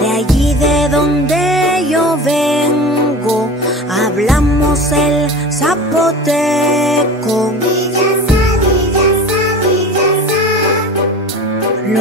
De allí de donde yo vengo, hablamos el zapoteco.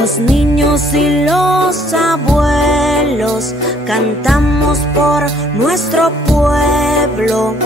Los niños y los abuelos cantamos por nuestro pueblo.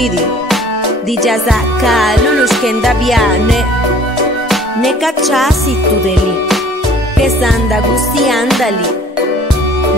Badushkwidi dijaza kalulushkenda biane. Ne cachasi tu deli, que sanda gusti andali.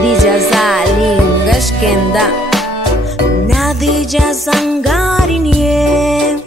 Dijazali ngashkenda Nadija zangarinye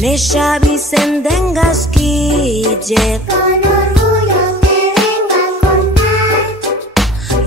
Neshabi sendengaskije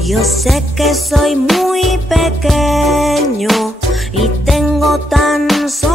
Yo sé que soy muy pequeña tan solo.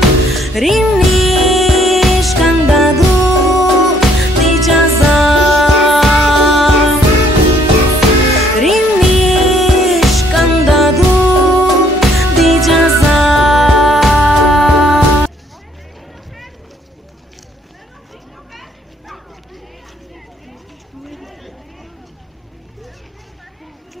Bye.